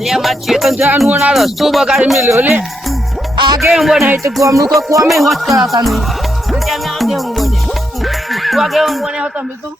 અલ્યા ચેતન જવાનું આ રસ્તો બગાડી મેલ્યો લે આગે હું બને તો ગામનું કો કોમે હોત કરાતા તો ત્યાં હું બને આગે હું બને હોત તમે તો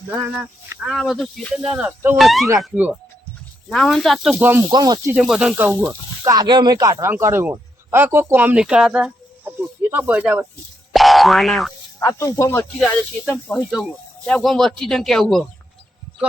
ના ના આ બધું ચેતન જવાનો રસ્તો વચ્ચી નાખ્યો ના હોય તો આજ તો ગમ, ગોમ વચ્ચી છે બધાને કહું કે આગે મેં કાઢવાનું કર્યું હવે કોઈ કોમ નીકળાતા આ દોસ્તી તો બધા વચ્ચી. ના ના. આ તો ગમ વચ્ચી જાય ચેતન પહી જવું ત્યાં ગમ વચ્ચી જઈને કેવું કે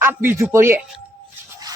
આ બીજું પડીએ.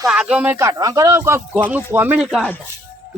કે આગળ મેં કાઢવા કરો ગોમનું કોમે નહીં કાઢ.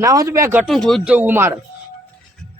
ના હોય તો બે ઘટું જોઈ જવું મારે.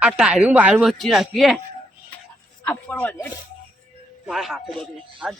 આ ટાયરું બહાર વચ્ચે નાખીએ આ પડવા મારા હાથે બધું. આ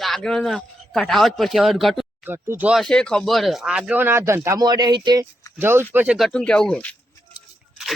જ પછી હવે ઘટું ઘટું જો ખબર. આગળ આ ધંધામાં અડે તે. જવું જ પછી ઘટું કેવું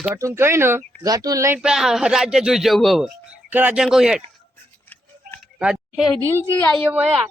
ઘટું કહી ને, ઘટું લઈને પેલા રાજ્ય જોઈ જવું હવે. કે રાજ્ય કહું હેઠ. રાજ્ય દિલથી આવીએ મયા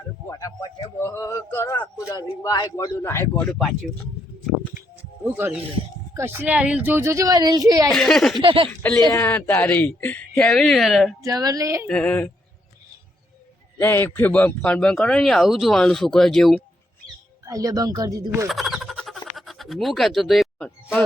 અરે ગોડા પટે બહુ કરો આખું દાદી બાય ગોડું ના ગોડું પાછું. શું કરી કશને આ રીલ જોજો જો મારી રીલથી આયો એટલે તારી. હેવી ને જબર લે લે એક ફે ફોન બંધ કરો ને આવું જોવાનું છોકરા જેવું. આલ્યો બંધ કરી દીધું બોલ. હું કહેતો તો એક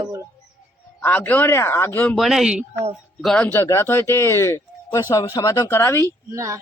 બોલો. આગળ રે આગળ બનાવી ગરમ ઝઘડા થાય તે કોઈ સમ- સમાધાન કરાવી? ના.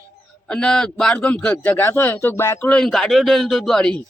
અને બાર ગમ ગ- ઝઘડા તો બાઇક લઈને ગાડી લઈને તો દોડી.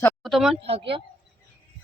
સમજો તો મને.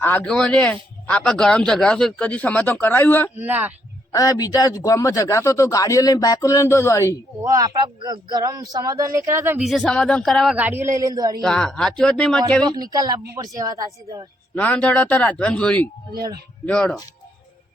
આગળ રે આપણે ગરમ જગ્યા થાય કદી સમાધાન કરાવ્યું હોય? ના. અને બીજા ગામમાં ઝઘડા થાય તો ગાડીઓ લઈને બાઇક લઈને તો દોડી. ઓ આપડા ગરમ સમાધાન નહીં કરાવતા બીજે સમાધાન કરાવવા ગાડીઓ લઈ લઈને દોડી. સાચી વાત નહીં મારે કેવી? નિકાલ લાવવો પડશે વાત સાચી તમારે ના થડા તો રાજવાન જોડી. લેડો. જોડો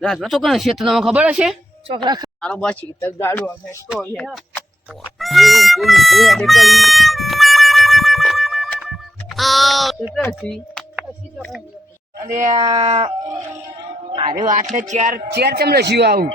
રાજવાન તો કઈ છે તમને ખબર હશે? છોકરા તારો બસ તો ગાડો અમે તો અરે અરે આટલે ચાર ચાર ચમ લસ્યું આવું?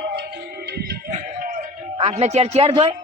આટલે ચાર ચાર થોય?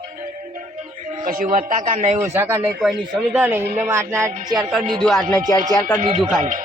કશું વધતા કા નહીં, ઓછા કા નહીં કોઈ નહીં. સમજતા નહીં એમને આટલા ચાર કરી દીધું આટલા ચાર ચાર કરી દીધું ખાલી.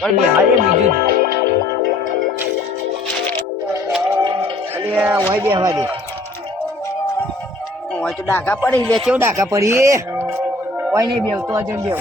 પણ હારે બીજું અરે હોય બે હવા દે હોય તો ડાકા પડી લે કેવું ડાકા પડી હોય નહીં બેવ તો અજન બેવ.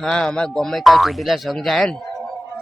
હા અમારા ગમે કાંઈ ચોટીલા સંઘ જાય ને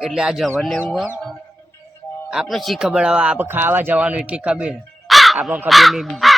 એટલે આ જવાનું એવું હોય. આપણે શી ખબર આવે? આપણે ખાવા જવાનું એટલી ખબર? આપણને ખબર નહીં બીજી.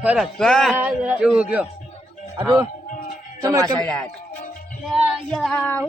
ખરસ કેવું ગયો? અરે તમે શું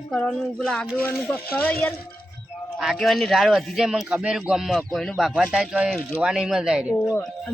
કરવાનું પેલા આગેવાનું કોક કરો યાર. આગેવાની રાડ વધી જાય મને ખબર ગામમાં કોઈનું બાગવા થાય તો એ જોવા નહીં મળે રે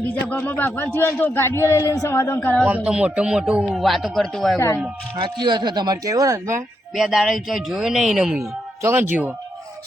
બીજા ગામમાં બાગવાન થયું હોય તો ગાડીઓ લઈ લઈને સમાધાન કરાવવા આમ તો મોટું મોટું વાતો કરતું હોય ગામમાં. સાચી વાત છે તમારે કેવો ને બે દાડા તો જોયું નહીં ને હું ચોકન જીવો?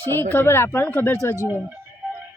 શી ખબર આપણને ખબર તો જીવો.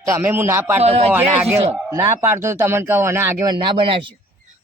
તમે હું ના પાડતો કહો આના આગે ના પાડતો તો તમને કહો આના આગેવાન ના બનાવશે.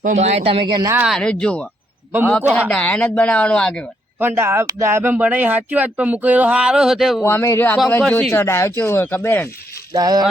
તો આ તમે કે ના આરે જ જોવો. પણ મૂકો ડાયન જ બનાવવાનું આગળ પણ બનાવી સાચી વાત પણ મૂકો હતો અમે આગેવાન જો ડાયો કેવો ખબર ડાયો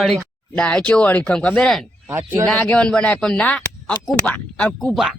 ડાયો અડીખમ ખબર ને? આગેવાન બનાવે પણ ના અકુપા અકુપા.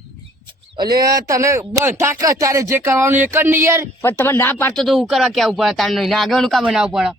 એટલે તને બધા તારે જે કરવાનું એક જ નહીં યાર. પણ તમે ના પાડતો તો હું કરવા ક્યાં પડે તારે નહીં. આગેવાનું કામ બનાવવું પડે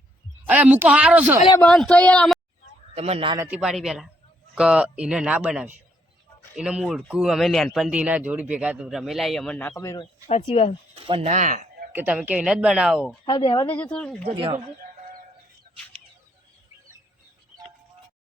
અરે મૂકો હારો છો. અલે બંધ થઈ યાર અમે તમે ના નથી પાડી પેલા કે એને ના બનાવશું. એને હું ઓળખું અમે નાનપણથી એના જોડી ભેગા તું રમેલા એ અમને ના ખબર હોય. સાચી વાત. પણ ના કે તમે કે એને જ બનાવો. હા દેવા દેજો થોડું જગ્યા.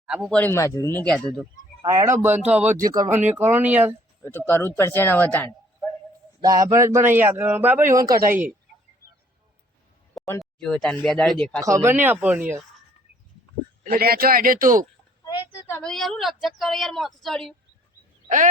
આબુ પડી માજુરી હું કહેતો હતો. આ એડો બંધ થો હવે જે કરવાનું એ કરો ને યાર. એ તો કરવું જ પડશે ને હવે તાણ. દાબળ જ બનાવીએ આગળ. બાબર હું કઢાઈએ. પણ જો તાન બે દાડે દેખા ખબર નહીં આપણને યાર. એટલે ચો આડે તું. અરે તો તમે યાર હું લપચક કરો યાર મોત ચડ્યું. એ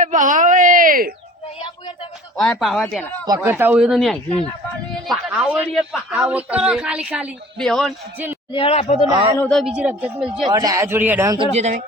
તમે તો ઓય પાવા પેલા. પકડતા હોય તો નહીં આવી પાવો રે પાવો ખાલી ખાલી. બેહોન જે લેડ આપો તો ડાયન બીજી જોડી કરજો તમે.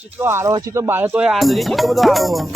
ચિત્રો આરો છે તો બાળકો એ આદરી છે તો બધો આરો હું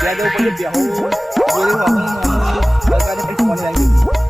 બે દઉં પછી બેહું. હું સરકારે ફોન લાગી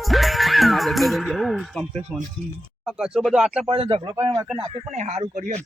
કચરો બધો આટલા પડે ઢગલો કરે મારે નાખે પણ એ સારું કર્યું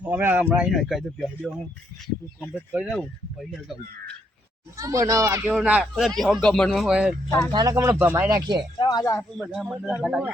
અમે હમણાં આવીને કહી દઉં બેહું બેહું કમ્પ્લેટ કરી દઉં પછી કહું શું બનાવો આગેવાનો ના બધા બેહો ગમણમાં હોય. સંતાને કમણે ભમાઈ નાખીએ. આજે આપણે બધા મંડળ મંડળ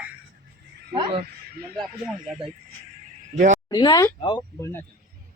ના.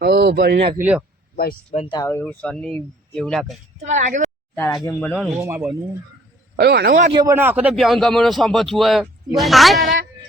ઓ ભરી નાખી? લ્યો. બસ બનતા હોય એવું સોનની એવું ના કરે. તમારે આગળ તાર આગે બનવાનું? મારે બનવું. અરે મને હું આગેવો બનાવો આખો તો સંભત હોય.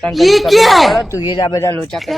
તને કદી ખબર પડે? તું એ જ આ બધા લોચા કરે.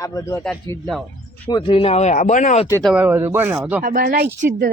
આ બધું અત્યારે થયું જ ના હોય. શું થઈ ના હોય? આ બનાવો તે તમારે બધું બનાવો તો. આ બનાવી સિદ્ધ તો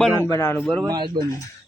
બનવું. બનાવવાનું બરોબર.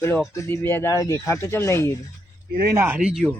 પેલો ઓક્ટોદી બે દાડો દેખાતો ચમ નહીં હિરોઈન હારી ગયો.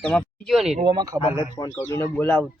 તમારે પૂછ્યો નહીં ઓમાં ખબર ફોન કરીને બોલાવું.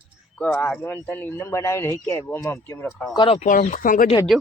આગળ તને એમને બનાવી નહીં કે આમ કેમ રખાવા? કરો ફોન ફોન કરજો હજો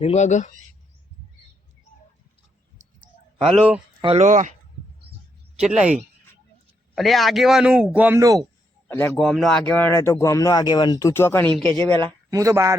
રીંગો આગળ હાલો હલો કેટલા હી અરે આગેવાનું ગોમનો. એટલે ગોમનો આગેવાન તો ગોમનો આગેવાન. તું ચોકન એમ કે છે પેલા. હું તો બહાર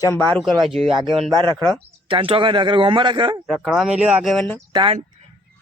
ચમ બારું કરવા જોઈએ આગેવાન બાર રખડો. તાન ચોકન રખડે ગોમમાં રખડે. રખડવા મેલ્યો આગેવાન તાન.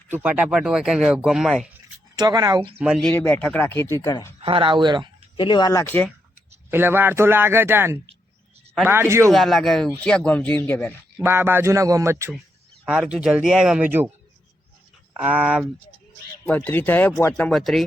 તું ફટાફટ હોય કે ગોમમાં ચોકન આવું. મંદિરે બેઠક રાખી તું કણે. હાર આવું એનો કેટલી વાર લાગશે? એટલે વાર તો લાગે અને બાર જેવું. વાર લાગે? ક્યાં ગોમ જોયું એમ કે પેલા બા બાજુના ગોમ જ છું. હારું તું જલ્દી આવે અમે જો. આ બત્રી થયે પોત ને બત્રી.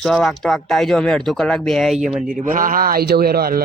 સો વાગતો વાગતા આવી જાઓ અમે અડધો કલાક બે આવીએ મંદિરે હા હા આવી જાઉં હેરો હાલ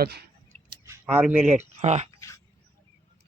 હારું મેલ હેડ. હા.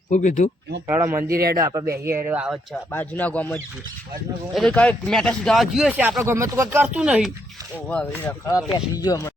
શું કીધું? થોડા મંદિર હેડ આપણે બેસીએ હેડ આવે છે. બાજુના ગોમ જ જોઈએ એટલે કઈ મેટા સીધા જોઈએ છે આપણે ગમે તો કઈ કરતું નહીં. ઓહો હવે પેસી ગયો અમે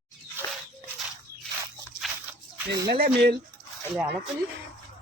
મેલ લે મેલ. એટલે હાલો પછી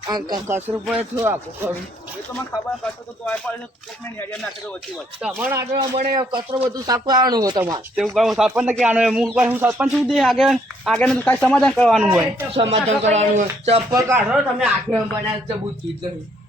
આ કચરો પડે તો આપું ખરું. એ તો મને ખબર કરતો તો તોય ને કોકને નેડિયા નાખે તો વચ્ચે વચ્ચે. તમારે આગળ મળે કચરો બધું સાફ કરવાનું હોય તમારે. તેવું કહું સરપંચને કહેવાનું હોય. હું હું સરપંચ છું દે આગળ આગળ કાંઈ સમાધાન કરવાનું હોય. સમાધાન કરવાનું હોય. ચપ્પલ કાઢો તમે આખે બનાવી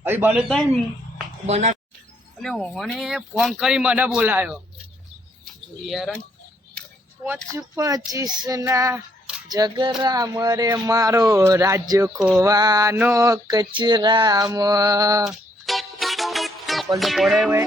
હજી બને જ નહીં બના અને હોને ફોન કરી મને બોલાયો. યાર. પચ પચીસ ના જગરા મરે મારો રાજ્ય ખોવાનો કચરામ ચપ્પલ તો પડે હોય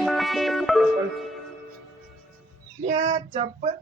ચપ્પલ.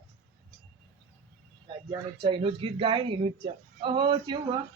રાજ્યાનું છે એનું જ ગીત ગાય ને એનું જ છે ઓહો કેવું હા?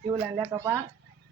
કેવું લાલ્યા કપા?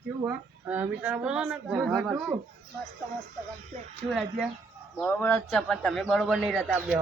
કેવું હા? મિત્ર બોલો ને. મસ્ત મસ્ત કેવું રાજ્યા બરોબર જ છે પણ તમે બરોબર નહીં રહેતા બે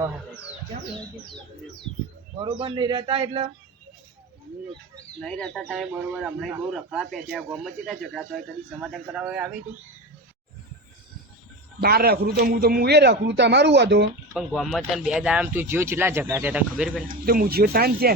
બરોબર નહીં રહેતા એટલે? નહીં રહેતા તમે બરોબર હમણાં બહુ રખડા પેટ્યા કેટલા ઝઘડા તો કદી સમાધાન કરાવવા આવી તું? બાર રખડું તો હું તો હું એ રખડું તમારું હતું પણ ગોમતન તને બે દામ તું જીવ ચેટલા ઝઘડા થયા તને ખબર પેલા? તો મુજ્યો તાન છે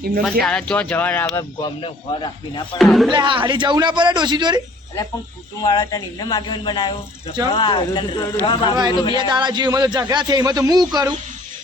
પણ. તારા ચો જવાન આવે ગામને ઊભા રાખવી ના પડે એટલે હારી જવું ના પડે ડોસી જોડે? એટલે પણ કુટુંબ વાળા તને એમને માગીને બનાવ્યો? ચમ. રખડવા, તને રખડવા બાબા, એ તો બે બનાવ્યો. દાડા જેવું ઝઘડા છે એમાં તો હું કરું?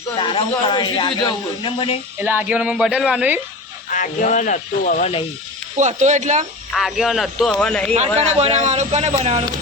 તારા હું કરવાનું? આગળ એમને બને? એટલે આગેવાનમાં બદલવાનું આગેવાન હતું હવે નહીં. હતો એટલા? આગેવાન હતું હવે નહીં કને બનાવવાનું કને બનાવવાનું?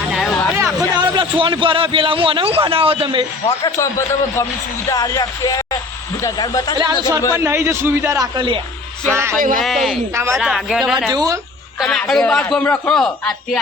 આ ડાયો વાત આખો દાડો પેલા સોન પર પેલા હું અને હું બનાવો તમે? વખત સોન પર તમે ગમની સુવિધા આલી રાખશે બધા ઘર બતાવશે એટલે આ સરપંચ નહીં જે સુવિધા રાખેલી પેલા કઈ વાત કરી. નહીં. તમારે જેવું તમે આગળ બાર ગમ રખડો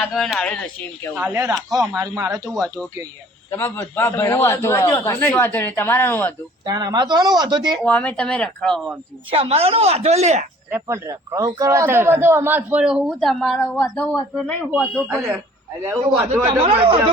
આગળ હારે જશે એમ કેવું? હાલે રાખો. મારે મારે તો વાંધો કે તમારે બધા ભેગું હતું કશું વાંધો નહીં. તમારાનું હતું તાણ અમારે તો આનો વાંધો તે અમે તમે રખડો આમ. છે અમારાનો વાંધો લે. અરે પણ રખડો કરવા વાંધો બધો અમાર પડ્યો હું તમારો વાંધો વાંધો નહીં વાતો પડ્યો. તો વાંધો તમારો વાંધો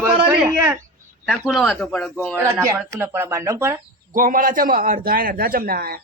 પડે પડે ગોવાળા ના પડે કોનો પડે બાંધો પડે? ગોમાલા ચમ અડધા ને અડધા ચમ ના આયા.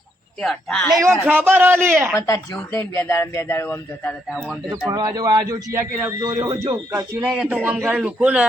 ખબર હલી. પણ તાર જીવ થઈને બે દાડા બે દાડા જતા રહેતા તો ફરવા જો આજો ચિયા કે રખડો રહ્યો જો. કશું નહીં કે તો આમ કરે લુખું ને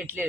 એટલે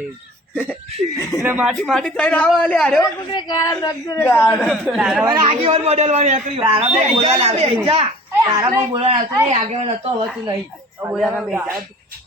એટલે માટી માટી થઈને આવો હલી અરે કુકરે ગાળા રે. આગેવાન મોડેલ વાળી એકરી જા. બોલવા હતો હવે નહીં. હવે બોલ્યા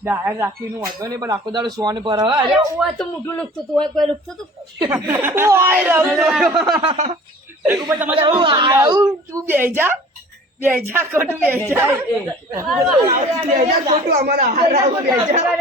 ડાયર રાખીનું વાંધો નહીં પણ આખો દાડો સોન પર હે અરે ઓય તો તું કોઈ લખતું હતું ઓય રમતો આવું, આવું, તું બે જા બે જા ખોટું બે જા બે અમારા હાર આવું બે જા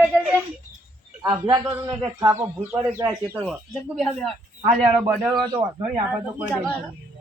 ને કે થાપો ભૂલ પડે તો આ ખેતરમાં જગ્ગુ બેહા બેહા હા યાર બદલવા તો વાંધો નહીં આપણે તો કોઈ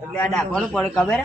એટલે આ ડાકવાનું પડે ખબર?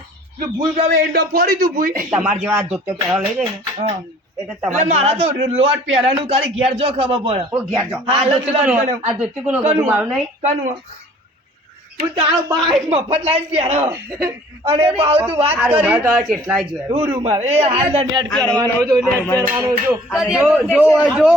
ભૂલ ગમે એન્ડો ફોડી તું ભૂલ. તમાર જેવા આ ધોતે પહેરવા લઈ જાય ને. હા. એટલે મારા તો લોટ પહેરાનું ખાલી ઘેર જો ખબર પડે. ઓ ઘેર જાઓ. હા, આ ધોતી લખી કોનું? લેવાનું. આ ધોતી કનું? મારું નહીં? કનું તું તારો બાઈક મફત લાઈન પહેરો. અને પાછું તું વાત કરી. તો કેટલાય જોયા. હું રૂમાલ? એ હાલ નેટ પહેરવાનો જો નેટ પહેરવાનો જો. જો જો જો.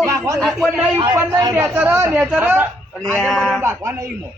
ઉપર નહીં ઉપર નહીં નેચર નેચર અલે બાકવા નહીં મો.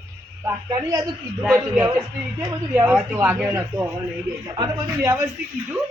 બાકવા આ તો કીધું બધું વ્યવસ્થિત કે બધું વ્યવસ્થિત તો વાગ્યો નતો, હવે નહીં બેસા. આ તો બધું વ્યવસ્થિત કીધું.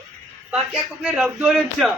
બાકી આ કોકને રગદોર્યો જ છે.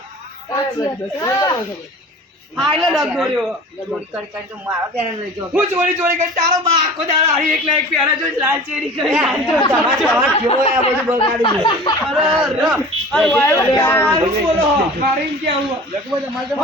હા એટલે ચોરી ચોરી કરી તારો બા આખો દાડો હારી જો લાલ ચેરી કરી. અરે વાયરો બોલો તો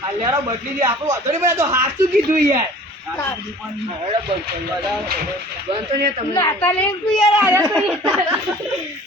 હાલ્યારો બદલી લે આપણો વાંધો નહીં મેં તો હાચું કીધું યાર.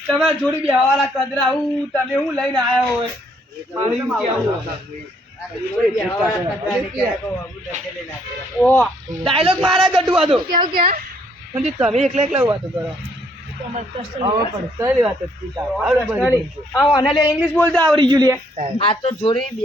તમે જોડી બેવાવાળા કદરા હું તમે હું લઈને આયા હોય? ઓ ડાયલોગ મારા ગઢું હતો. કેવું કે? પણ તમે એકલા એકલા વાતો કરો ઇંગ્લિશ બોલતા આવડી ગયું લે. આ તો જોડી બે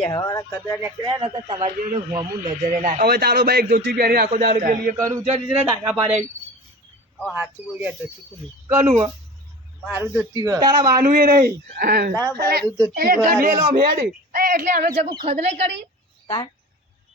કચરા નીકળ્યા ને તો તમારી જોડે હોમું નજરે ના હવે તારો ભાઈ એક ધોતી પહેરી આખો દારૂ પેલી કરું છે ડાકા પાડે. હવે સાચું બોલ્યા તો ચીકું. કનું હો? મારું ધોતી તારા બાનું એ નહીં તારા મારું ધોતી એટલે હોય. મેલો ભેડ. એ એટલે અમે જગુ ખદલે કરી.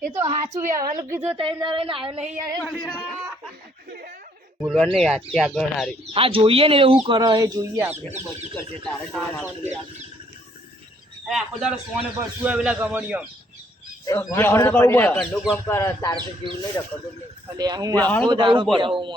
એ તો હાચું વ્યવહારનું કીધું તઈ ના રહીને આવ્યો નહીં યાર ભૂલવાનું નહીં, આજથી આગળ હારી. આ જોઈએ ને એવું કરો એ જોઈએ આપણે. બધું કરશે તારે આખો દાડો સોને પર શું આવેલા ગમણીઓ? કરવું પડે. કામ કરે, તારે તો જેવું નહીં રખડતું નહીં. એટલે હું આખો દાડો હું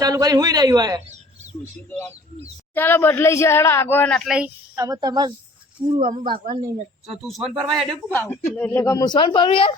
ચાલુ કરી હુઈ રહ્યું હોય. ચાલો બદલાઈ જાય હેડો આગળ એટલે અમે તમાર પૂરું અમે ભાગવાનું નહીં તો તું સોન પરવા હેડે કુ ભાવ? એટલે કે હું સોન પર યાર?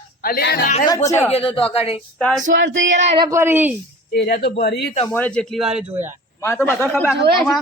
સોન તો યાર આને પડી એરિયા તો ભરી તમારે જેટલી વારે જોયા. મારે તો બધા ખબર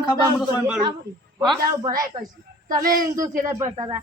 ખબર સોન ભરું ભરાય કશું. તમે એમ તો ભરતા હતા.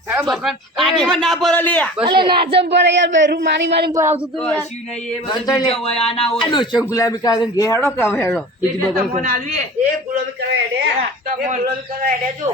કાઢીમાં ના પડે લે. અલે નાચમ પડે યાર બેરું મારી મારી ભરાવતું તું યાર. કશું નહીં એ બધું બીજા હોય આ ના હોય. આ ડોશો ગુલાબી કાગળ ઘે હેડો કે હવે હેડો? બીજી બગલ તમને આલવી એ ગુલાબી કરવા હેડે. એ ગુલાબી કરવા હેડે જો.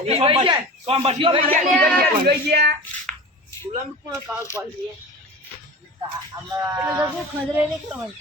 કોમ બસ ગયા લીવાઈ ગયા ગુલાબી કોણ કાગળ પાડી કોઈ ખદરે નહીં કરવાની.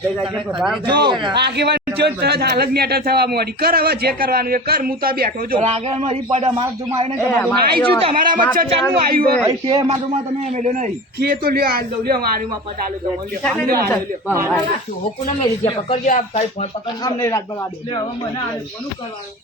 જો આગેવાન જો તરત હાલત મેટર થવા મોડી. કર હવે જે કરવાનું એ કર હું તો બેઠો જો આગળ મારી પડે મારા જો મારે નહીં એ, તમારું. છું તમારામાં ચચાનું આવ્યું ભાઈ માં તમે મેલ્યો નહીં. કે તો લ્યો હાલ દઉં લ્યો મારું માં પતાલો હાલ લ્યો, લ્યો. હોકું ના મેલી ગયા. પકડજો આ ખાલી ફોન પકડજો. આમ નહીં રાત બગાડે. લ્યો, હવે મને હાલ કોનું કરવાનું?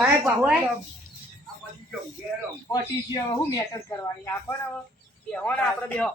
ઓય, પાહુએ. પટી છે હું મેટર કરવાની? આ પણ હવે બેહવાના આપણે બેહો.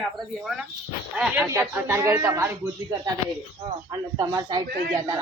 આપણે ઘરે તમારી ગોતલી કરતા નહીં રે. અને તમારી સાઈડ થઈ ગયા તાર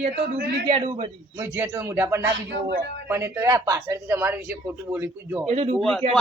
એ તો ડુપ્લિકેટ હું બધી. મેં જે તો મોઢા પર ના કીધું પણ એ તો યાર પાછળથી તમારા વિશે ખોટું બોલી પૂછજો એ તો ડુપ્લિકેટ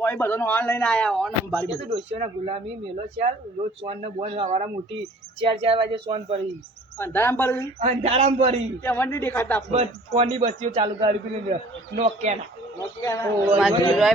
તો એમ. તો આઈ આયા ઓન અંબારી તો ડોસીઓના ગુલામી મેલો ચાલ રોજ સોન ને બોન વાળા મોટી. ચાર ચાર વાગે સોન પડી. અંધારામ પડી? અંધારામ પડી. ત્યાં મને દેખાતા બસ ફોનની બસીઓ ચાલુ કરી પેલી જીવરાએ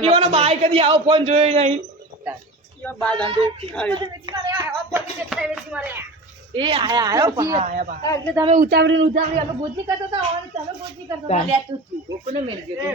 પીવાનો બાઈક કદી આવો ફોન જોયો નહીં. બાર ધંધો એ આયા એટલે તમે ઉતાવળીને ઉતાવળી અમે કરતા હતા હવે તમે કરતા. તું ગયો.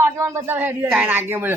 આગેવાન બદલાવા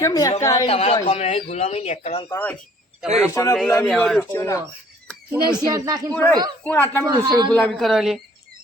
કેમ એકા આવી તમારા કોઈ? કોમ નહીં, ગુલામી ને એકલાં કરો છે. તમારા કોમ ગુલામી વાળું? એને શેઠ નાખીને કોણ? ફરો. કોણ આટલામાં ડોસો ગુલામી કરે લે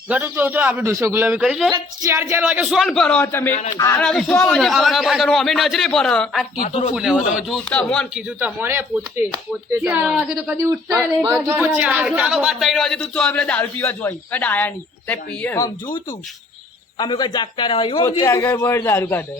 ગટુ તો તો આપણે દુસો ગુલામી કરી છે. ચાર ચાર વાગે સોન ભરો તમે. આરા તો સો વાગે ભરો બધાનું અમે નજરે ભરો આ કીધું કોને હવે તમે જોતા મોન કીધું તમોને પોતે પોતે ચાર વાગે તો કદી ઉઠતા નહીં તું બાકી ચાર ચાલો વાત થઈ રહ્યો છે તું તો આપણે દારૂ પીવા જોઈ. કઈ ડાયા નહીં. તે પીએ. સમજુ તું. અમે કોઈ જાગતા રહ્યો પોતે આગળ બોલ દારૂ કાઢે.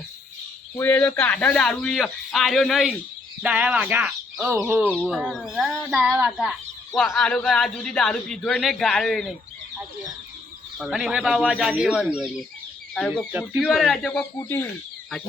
કોઈ તો કાઢો દારૂ આર્યો નહીં. ડાયા વાઘા. ઓહો. ડાયા વાઘા. આરો કઈ આ જુદી દારૂ પીધો ને ગાળ્યો નહીં અને હવે બાબા જાગી વર કુટી વાળા રાજ્ય કોઈ કૂટી.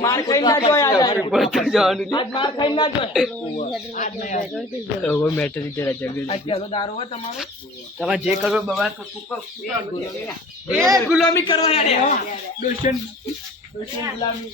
માર ખાઈ ના જોય આજ. આજ માર ખાઈને ના જોય. હવે મેટર રીતે રાજા આજ દારૂ હોય તમારો? તમે જે કરો બાબા એ ગુલામી કરો યાર. દોશન દોશન ગુલામી.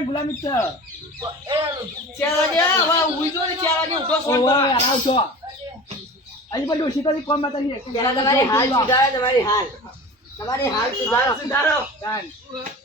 ગુલામી હજી પણ ડોશી તો કોમ બતા છે તમારી હાલ સુધારો તમારી હાલ. તમારી હાલ સુધારો. સુધારો.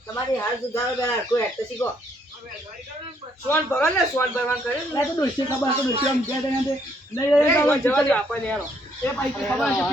તમારી હાલ સુધારો પેલા કોઈ હેઠ શીખો. સોન ભરો ને સોન ભરવાનું કર્યું ને તો ડોશી ખબર તો ડોશી આમ ગયા હતા લઈ લઈ લઈ જવા દે આપણને યાર એ ખબર છે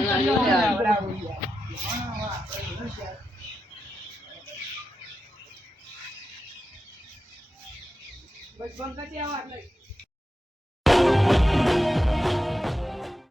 બસ બંધ કરી આવા એટલે.